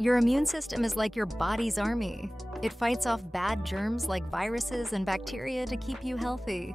Your immune system is like your body's army. It fights off bad germs like viruses and bacteria to keep you healthy.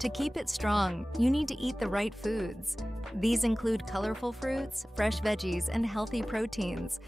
To keep it strong, you need to eat the right foods. These include colorful fruits, fresh veggies, and healthy proteins.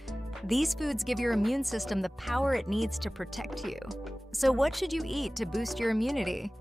These foods give your immune system the power it needs to protect you. So, what should you eat to boost your immunity?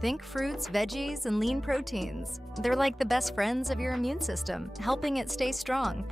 Think fruits, veggies, and lean proteins. They're like the best friends of your immune system, helping it stay strong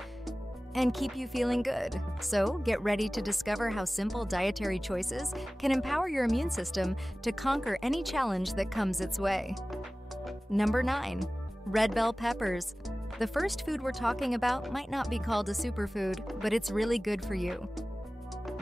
and keep you feeling good. So, get ready to discover how simple dietary choices can empower your immune system to conquer any challenge that comes its way. Number 9. Red bell peppers. The first food we're talking about might not be called a superfood, but it's really good for you.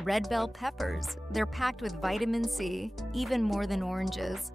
Red bell peppers. They're packed with vitamin C, even more than oranges.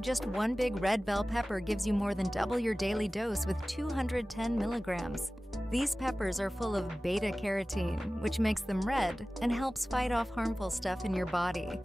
Just one big red bell pepper gives you more than double your daily dose with 210 milligrams. These peppers are full of beta carotene, which makes them red and helps fight off harmful stuff in your body.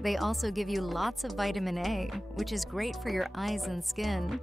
They also give you lots of vitamin A, which is great for your eyes and skin.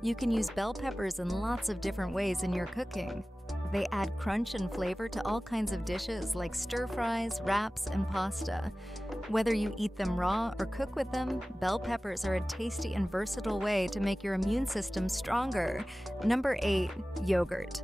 You can use bell peppers in lots of different ways in your cooking. They add crunch and flavor to all kinds of dishes like stir fries, wraps, and pasta. Whether you eat them raw or cook with them, bell peppers are a tasty and versatile way to make your immune system stronger. Number 8. Yogurt.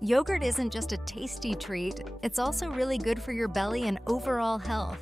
Yogurt isn't just a tasty treat, it's also really good for your belly and overall health.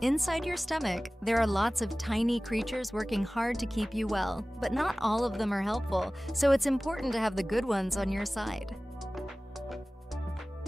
Inside your stomach, there are lots of tiny creatures working hard to keep you well, but not all of them are helpful, so it's important to have the good ones on your side.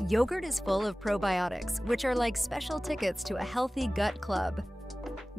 Yogurt is full of probiotics, which are like special tickets to a healthy gut club.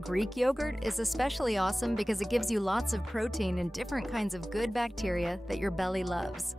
Greek yogurt is especially awesome because it gives you lots of protein and different kinds of good bacteria that your belly loves.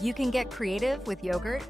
You can get creative with yogurt.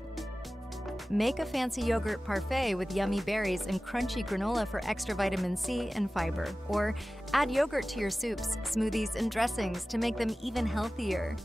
Make a fancy yogurt parfait with yummy berries and crunchy granola for extra vitamin C and fiber, or add yogurt to your soups, smoothies, and dressings to make them even healthier.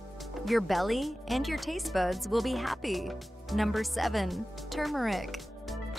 Your belly and your taste buds will be happy. Number 7. Turmeric.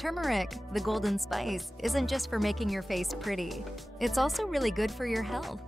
Turmeric, the golden spice, isn't just for making your face pretty. It's also really good for your health.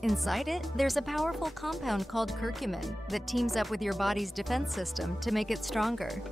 Inside it, there's a powerful compound called curcumin that teams up with your body's defense system to make it stronger.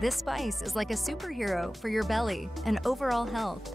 This spice is like a superhero for your belly and overall health.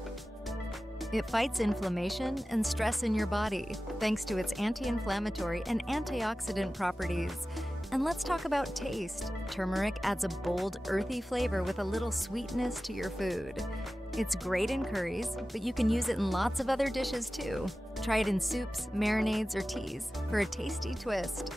It fights inflammation and stress in your body thanks to its anti inflammatory and antioxidant properties and let's talk about taste. Turmeric adds a bold, earthy flavor with a little sweetness to your food. It's great in curries, but you can use it in lots of other dishes too. Try it in soups, marinades, or teas for a tasty twist.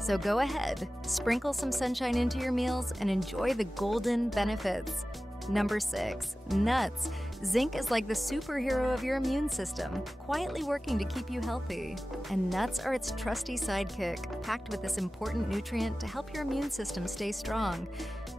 So go ahead, sprinkle some sunshine into your meals and enjoy the golden benefits. Number 6. Nuts. Zinc is like the superhero of your immune system, quietly working to keep you healthy. And nuts are its trusty sidekick, packed with this important nutrient to help your immune system stay strong.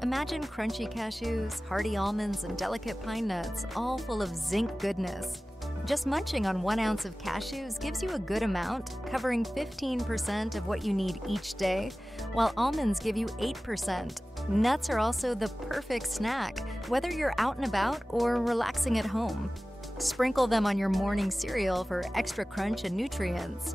Imagine crunchy cashews, hearty almonds, and delicate pine nuts, all full of zinc goodness. Just munching on one ounce of cashews gives you a good amount, covering 15% of what you need each day, while almonds give you 8%. Nuts are also the perfect snack, whether you're out and about or relaxing at home. Sprinkle them on your morning cereal for extra crunch and nutrients,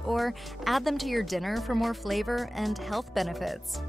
or add them to your dinner for more flavor and health benefits.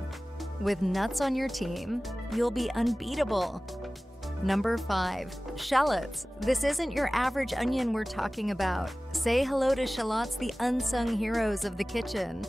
With nuts on your team, you'll be unbeatable. Number 5. Shallots. This isn't your average onion we're talking about. Say hello to shallots, the unsung heroes of the kitchen.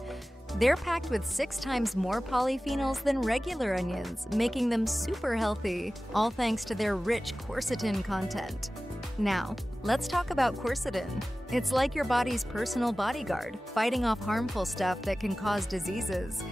They're packed with six times more polyphenols than regular onions, making them super healthy, all thanks to their rich quercetin content. Now, let's talk about quercetin. It's like your body's personal bodyguard, fighting off harmful stuff that can cause diseases.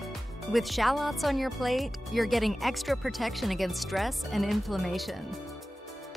With shallots on your plate, you're getting extra protection against stress and inflammation.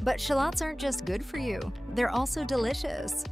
But shallots aren't just good for you, they're also delicious.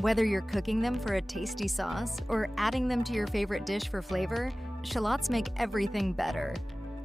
Whether you're cooking them for a tasty sauce or adding them to your favorite dish for flavor, shallots make everything better.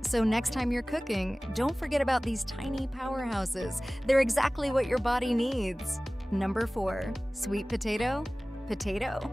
So next time you're cooking, don't forget about these tiny powerhouses. They're exactly what your body needs. Number 4. Sweet potato? Potato?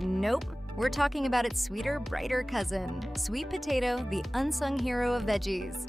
Nope. We're talking about its sweeter, brighter cousin, sweet potato, the unsung hero of veggies.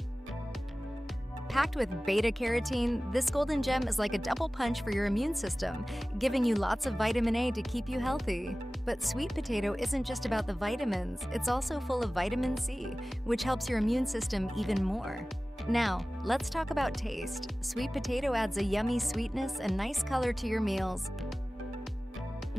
Packed with beta carotene, this golden gem is like a double punch for your immune system, giving you lots of vitamin A to keep you healthy. But sweet potato isn't just about the vitamins, it's also full of vitamin C, which helps your immune system even more. Now, let's talk about taste. Sweet potato adds a yummy sweetness and nice color to your meals.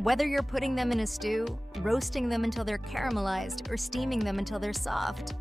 Whether you're putting them in a stew, roasting them until they're caramelized, or steaming them until they're soft,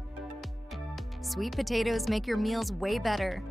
sweet potatoes make your meals way better.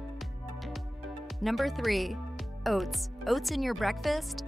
Number 3. Oats. Oats in your breakfast?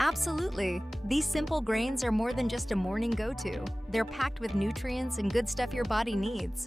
Absolutely. These simple grains are more than just a morning go-to. They're packed with nutrients and good stuff your body needs.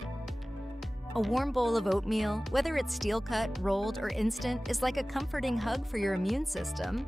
A warm bowl of oatmeal, whether it's steel cut, rolled, or instant, is like a comforting hug for your immune system.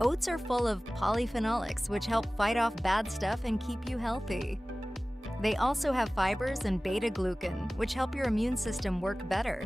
Oats are full of polyphenolics, which help fight off bad stuff and keep you healthy. They also have fibers and beta glucan, which help your immune system work better.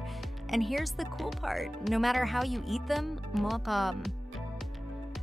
And here's the cool part no matter how you eat them, mokam.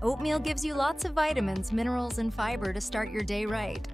Oatmeal gives you lots of vitamins, minerals, and fiber to start your day right.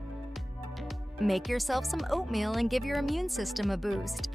Make yourself some oatmeal and give your immune system a boost.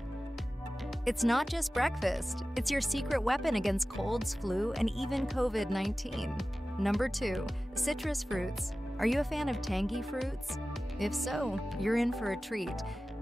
It's not just breakfast, it's your secret weapon against colds, flu, and even COVID 19. Number 2. Citrus fruits. Are you a fan of tangy fruits? If so, you're in for a treat.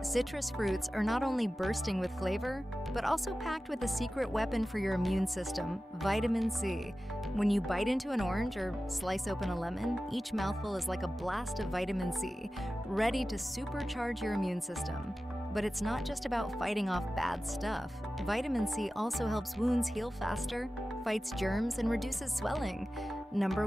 Citrus fruits are not only bursting with flavor, but also packed with a secret weapon for your immune system vitamin C. When you bite into an orange or slice open a lemon, each mouthful is like a blast of vitamin C, ready to supercharge your immune system. But it's not just about fighting off bad stuff. Vitamin C also helps wounds heal faster, fights germs, and reduces swelling. Number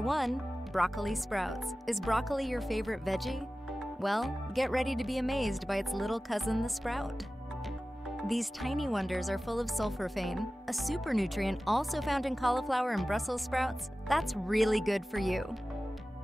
one, broccoli sprouts. Is broccoli your favorite veggie? Well, get ready to be amazed by its little cousin, the sprout. These tiny wonders are full of sulforaphane, a super nutrient also found in cauliflower and Brussels sprouts that's really good for you.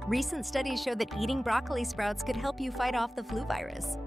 Recent studies show that eating broccoli sprouts could help you fight off the flu virus.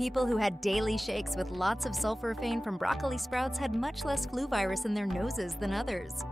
People who had daily shakes with lots of sulforaphane from broccoli sprouts had much less flu virus in their noses than others.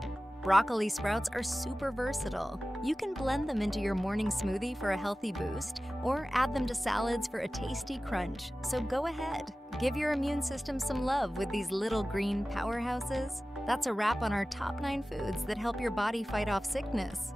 Broccoli sprouts are super versatile. You can blend them into your morning smoothie for a healthy boost, or add them to salads for a tasty crunch. So go ahead, give your immune system some love with these little green powerhouses. That's a wrap on our top 9 foods that help your body fight off sickness.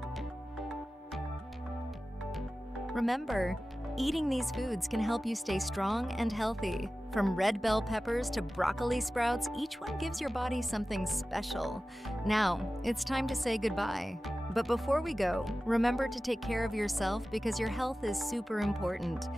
Remember, eating these foods can help you stay strong and healthy. From red bell peppers to broccoli sprouts, each one gives your body something special. Now, it's time to say goodbye. But before we go, remember to take care of yourself because your health is super important.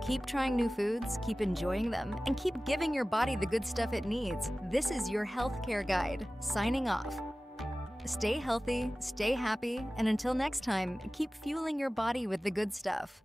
Keep trying new foods, keep enjoying them, and keep giving your body the good stuff it needs. This is your healthcare guide, signing off. Stay healthy, stay happy, and until next time, keep fueling your body with the good stuff.